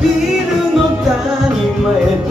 ビルの谷間へと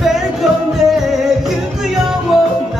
滑り込んでゆくような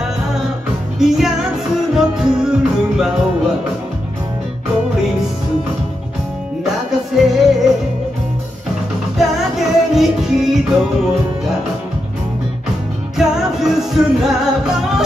奴の車はポリス泣かせだけに気取ったカフスなを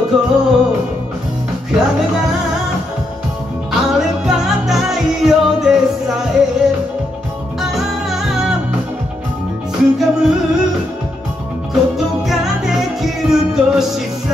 男金があれば太陽でさえああ掴むことができる年さ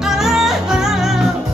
ああ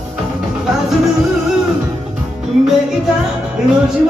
パズルめいた路地を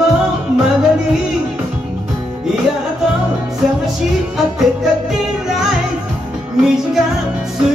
曲がりやっと探し当てたディライ短すぎ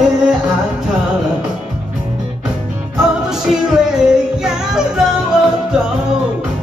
きさえあったら落としれやろうと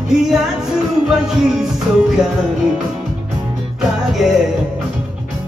奴は密かに。影。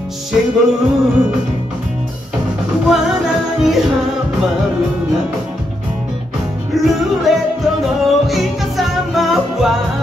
絞る罠にはまるな。ルーレットのイカ様は。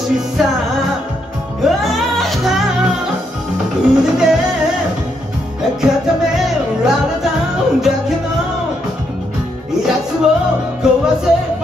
しさ腕で固められたんだけのやつを壊せ。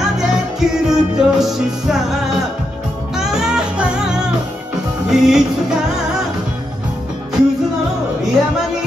ができる年さああいつかクズの山に